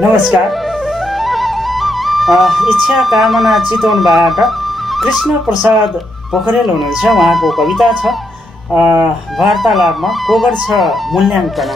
नमस्कार। इच्छा कामना चितवनबाट कृष्ण प्रसाद पोखरेल हुनुहुन्छ। उहाँको कविता छ। वार्तालापमा कोगर छ मूल्याङ्कन।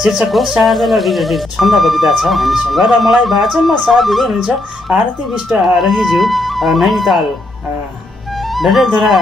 शीर्षक हो शारदा रिलेटेड छन्द कविता छ हामीसँग। र मलाई वाचनमा साथ दिँदै हुनुहुन्छ आरती विष्ट रहिज्यू नैनिताल। डडेलधरा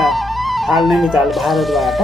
हाल नैनिताल भारतबाट।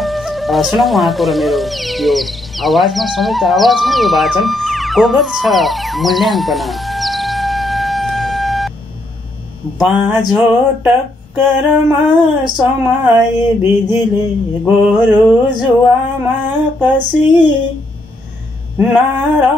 सुनौँ उहाँको र मेरो यो आवाजमा संयुक्त आवाजमा यो वाचन कोबर छ मूल्याङ्कन। बाँझो टक्करमा समय विधिले गोरु जुवामा कसी नारा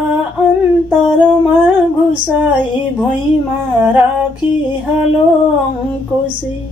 अन्तरमा घुसाई भुइँमा राखी हलो अङ्कुसी।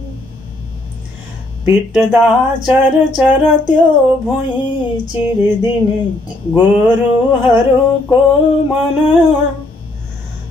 पिट्दा चर चर त्यो भुइँ चिरिदिने गोरुहरूको मन।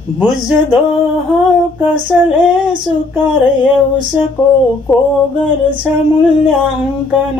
बुझ्दो हो कसले सुकार उसको को गर्छ मूल्याङ्कन।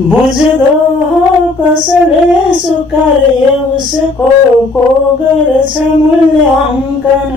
बुझ्दो हो कसले सुकार उसको को गर्छ मूल्याङ्कन।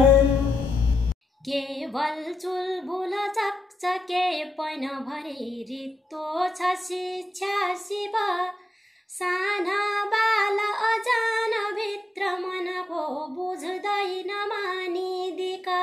केवल चुलबुल चकचके पैन भरि रित्तो छ शिक्षा शिव साना बाल अजान भित्र मनको बुझ्दैन मानिदिका।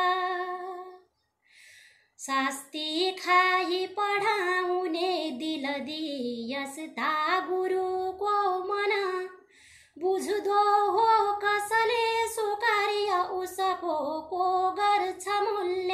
शास्ति खाई पढाउने दिल दियस्ता गुरुको मन। बुझ्दो हो कसले सुकार्य उसको को गर्छ मूल्याङ्कन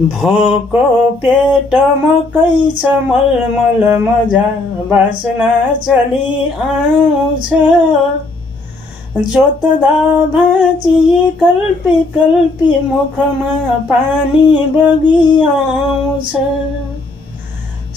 भोको पेट मकै छ मलमल मजा बासना चली आउँछ। जोत्दा भाँची कल्पी कल्पी मुखमा पानी बगी आउँछ।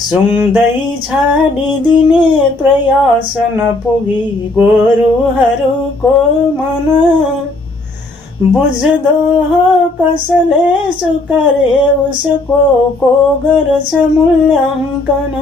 सुङ्दै छाडिदिने प्रयास नपुगी गोरुहरूको मन। बुझ्दो हो कसले सुकारे उसको को गर्छ मूल्याङ्कन।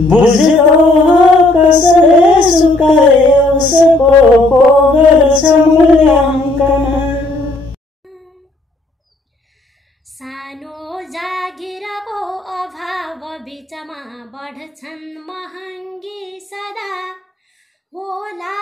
बुझ्दो कसले सुकाए उसको को गर्छ मूल्याङ्कन। सानो जागिरको अभाव बिचमा बढ्छन् महँगी सदा। होला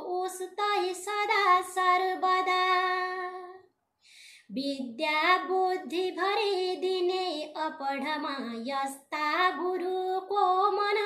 उस्तै सदा सर्वदा। विद्या बुद्धि भरिदिने अपढमा यस्ता गुरुको मन।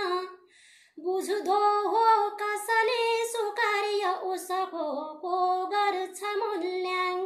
बुझ्दो हो कसले सुकार्य उसको को गर्छ मूल्याङ्कन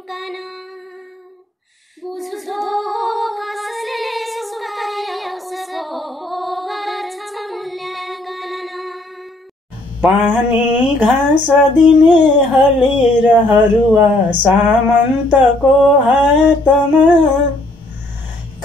पानी घाँस दिने हली र हरुवा सामन्तको हातमा।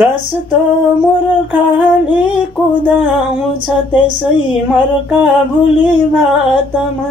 कस्तो मूर्खले कुदाउँछ त्यसै मर्का भुली भातमा।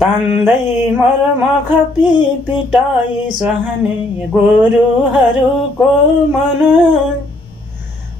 तान्दै मर्म खपी पिटाई सहने गोरुहरूको मन।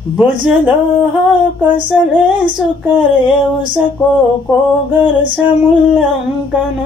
बुझ्दो हो कसले सुकारे उसको को गर्छ मूल्याङ्कन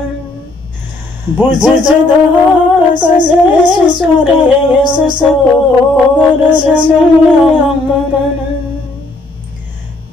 बुझ्दो हो कसले सुकारे उसको को गर्छ मूल्याङ्कन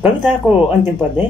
कविताको अन्तिम पद्य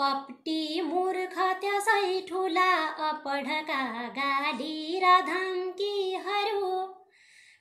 कपटी मूर्ख त्यसै ठुला अपढका गाली र धम्कीहरू।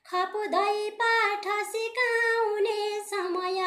खप्दै पाठ सिकाउने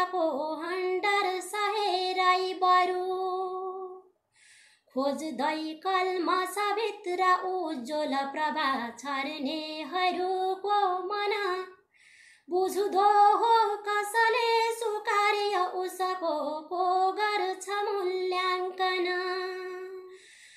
समयको हन्डर सहेरै बरु। खोज्दै कल्मसभित्र उज्जवल प्रभा छर्नेहरूको मन। बुझ्दो हो कसले सुकार्य उसको को गर्छ मूल्याङ्कन।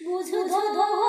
बुझ्दो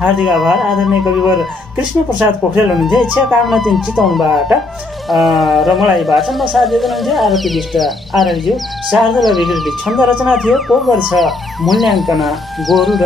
हार्दिक आभार आदरणीय कविवर कृष्ण प्रसाद पोखरेल हुनुहुन्थ्यो। इच्छा कामनातिन चितवनबाट र मलाई भाषणमा साथ दिनुहुन्थ्यो। आरती विष्ट आरजीज्यू शारदा विकृति छन्द रचना थियो। को गर्छ मूल्याङ्कन गोरु र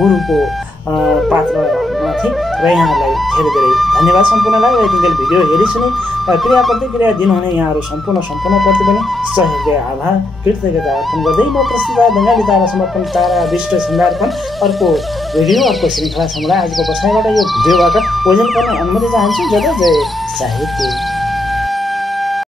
गुरुको अ, पात्रमाथि र यहाँहरूलाई धेरै धेरै धन्यवाद सम्पूर्णलाई र यतिन्जेल भिडियो हेरी सुने र क्रिया प्रतिक्रिया दिनुहुने यहाँहरू सम्पूर्ण सम्पूर्णप्रति पनि सहृदय आभार। कृतज्ञता अर्पण गर्दै म प्रस्तुत बङ्गाली तारा समर्पण तारा विष्ट सन्दार्पण अर्को भिडियो अर्को श्रृङ्खलासम्मलाई आजको बसाइबाट यो भिडियोबाट ओजेल पर्ने अनुमति चाहन्छु। जब जय साहित्य।